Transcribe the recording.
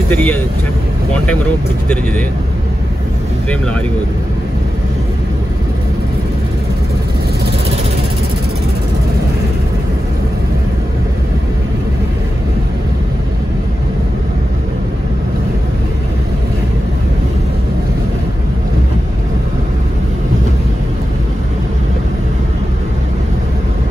பிடிச்சி தெரியாது. போன டைம் ரொம்ப பிடிச்சி தெரிஞ்சுது. இந்த டைம் லாரி வருது